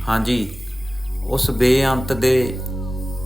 ਹਾਂਜੀ। ਉਸ ਬੇਅੰਤ ਦੇ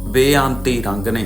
ਬੇਅੰਤੀ ਰੰਗ ਨੇ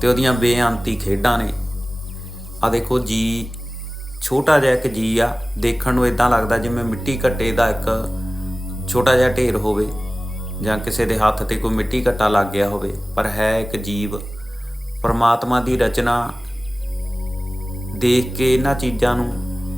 ਤੇ ਉਹਦੀਆਂ ਬੇਅੰਤੀ ਖੇਡਾਂ ਨੇ। ਆ ਦੇਖੋ ਜੀ, ਛੋਟਾ ਜਿਹਾ ਇੱਕ ਜੀ ਆ। ਦੇਖਣ ਨੂੰ ਇਦਾਂ ਲੱਗਦਾ ਜਿਵੇਂ ਮਿੱਟੀ ਘੱਟੇ ਦਾ ਇੱਕ ਛੋਟਾ ਜਿਹਾ ਢੇਰ ਹੋਵੇ ਜਾਂ ਕਿਸੇ ਦੇ ਹੱਥ ਤੇ ਕੋਈ ਮਿੱਟੀ ਘੱਟਾ ਲੱਗ ਗਿਆ ਹੋਵੇ, ਪਰ ਹੈ ਇੱਕ ਜੀਵ। ਪਰਮਾਤਮਾ ਦੀ ਰਚਨਾ ਦੇਖ ਕੇ ਇਹਨਾਂ ਚੀਜ਼ਾਂ ਨੂੰ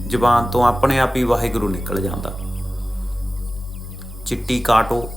ਜਬਾਨ ਤੋਂ ਆਪਣੇ ਆਪ ਹੀ ਵਾਹਿਗੁਰੂ ਨਿਕਲ ਜਾਂਦਾ। ਚਿੱਟੀ ਕਾਟੋ।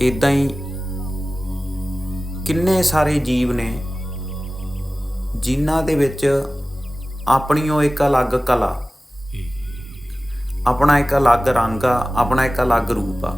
ਇਦਾਂ ਹੀ ਕਿੰਨੇ ਸਾਰੇ ਜੀਵ ਨੇ, ਜਿਨ੍ਹਾਂ ਦੇ ਵਿੱਚ ਆਪਣੀ ਉਹ ਇੱਕ ਅਲੱਗ ਕਲਾ, ਆਪਣਾ ਇੱਕ ਅਲੱਗ ਰੰਗ ਆ, ਆਪਣਾ ਇੱਕ ਅਲੱਗ ਰੂਪ ਆ।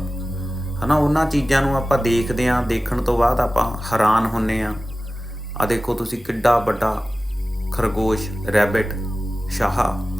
ਹਨਾ, ਉਹਨਾਂ ਚੀਜ਼ਾਂ ਨੂੰ ਆਪਾਂ ਦੇਖਦੇ ਆਂ, ਦੇਖਣ ਤੋਂ ਬਾਅਦ ਆਪਾਂ ਹੈਰਾਨ ਹੁੰਨੇ ਆ। ਆ ਦੇਖੋ ਤੁਸੀਂ ਕਿੱਡਾ ਵੱਡਾ ਖਰਗੋਸ਼, ਰੈਬਿਟ, ਸ਼ਾਹਾ।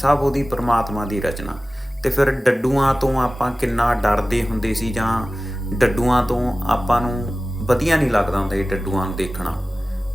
ਸਭ ਉਹਦੀ ਪ੍ਰਮਾਤਮਾ ਦੀ ਰਚਨਾ। ਤੇ ਫਿਰ ਡੱਡੂਆਂ ਤੋਂ ਆਪਾਂ ਕਿੰਨਾ ਡਰਦੇ ਹੁੰਦੇ ਸੀ ਜਾਂ ਡੱਡੂਆਂ ਤੋਂ ਆਪਾਂ ਨੂੰ ਵਧੀਆ ਨਹੀਂ ਲੱਗਦਾ ਹੁੰਦਾ ਇਹ ਡੱਡੂਆਂ ਨੂੰ ਦੇਖਣਾ।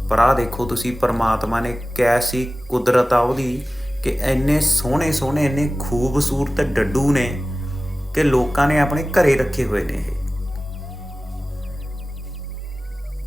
ਪਰ ਆਹ ਦੇਖੋ ਤੁਸੀਂ, ਪ੍ਰਮਾਤਮਾ ਨੇ ਕੈਸੀ ਕੁਦਰਤ ਆ ਉਹਦੀ ਕਿ ਇੰਨੇ ਸੋਹਣੇ ਸੋਹਣੇ, ਇੰਨੇ ਖੂਬਸੂਰਤ ਡੱਡੂ ਨੇ ਕਿ ਲੋਕਾਂ ਨੇ ਆਪਣੇ ਘਰੇ ਰੱਖੇ ਹੋਏ ਨੇ ਇਹ।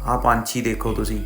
ਆਹ ਪੰਛੀ ਦੇਖੋ ਤੁਸੀਂ,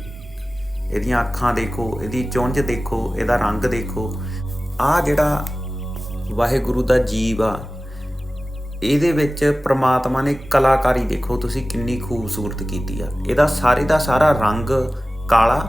ਇਹਦੀਆਂ ਅੱਖਾਂ ਦੇਖੋ, ਇਹਦੀ ਚੁੰਝ ਦੇਖੋ, ਇਹਦਾ ਰੰਗ ਦੇਖੋ। ਆਹ ਜਿਹੜਾ ਵਾਹਿਗੁਰੂ ਦਾ ਜੀਵ ਆ, ਇਹਦੇ ਵਿੱਚ ਪ੍ਰਮਾਤਮਾ ਨੇ ਕਲਾਕਾਰੀ ਦੇਖੋ ਤੁਸੀਂ ਕਿੰਨੀ ਖੂਬਸੂਰਤ ਕੀਤੀ ਆ। ਇਹਦਾ ਸਾਰੇ ਦਾ ਸਾਰਾ ਰੰਗ ਕਾਲਾ,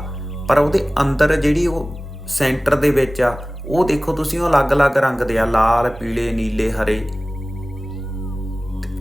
ਪਰ ਉਹਦੇ ਅੰਦਰ ਜਿਹੜੀ ਉਹ ਸੈਂਟਰ ਦੇ ਵਿੱਚ ਆ, ਉਹ ਦੇਖੋ ਤੁਸੀਂ ਉਹ ਅਲੱਗ-ਅਲੱਗ ਰੰਗ ਦੇ ਆ, ਲਾਲ, ਪੀਲੇ, ਨੀਲੇ, ਹਰੇ।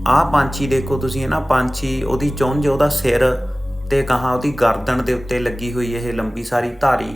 ਆਹ ਪੰਛੀ ਦੇਖੋ ਤੁਸੀਂ ਇਹ ਨਾ ਪੰਛੀ ਉਹਦੀ ਚੁੰਝ, ਉਹਦਾ ਸਿਰ ਤੇ ਕਹਾ ਉਹਦੀ ਗਰਦਨ ਦੇ ਉੱਤੇ ਲੱਗੀ ਹੋਈ ਇਹ ਲੰਬੀ ਸਾਰੀ ਧਾਰੀ।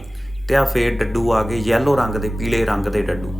ਤੇ ਆ ਫੇਰ ਡੱਡੂ ਆ ਗਏ ਯੈਲੋ ਰੰਗ ਦੇ ਪੀਲੇ ਰੰਗ ਦੇ ਡੱਡੂ।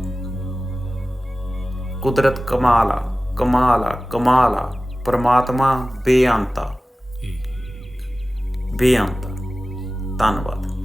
ਕੁਦਰਤ ਕਮਾਲ ਆ ਕਮਾਲ ਆ ਕਮਾਲ ਆ ਪਰਮਾਤਮਾ ਬੇਅੰਤ। ਆ ਬੇਅੰਤ। ਧੰਨਵਾਦ।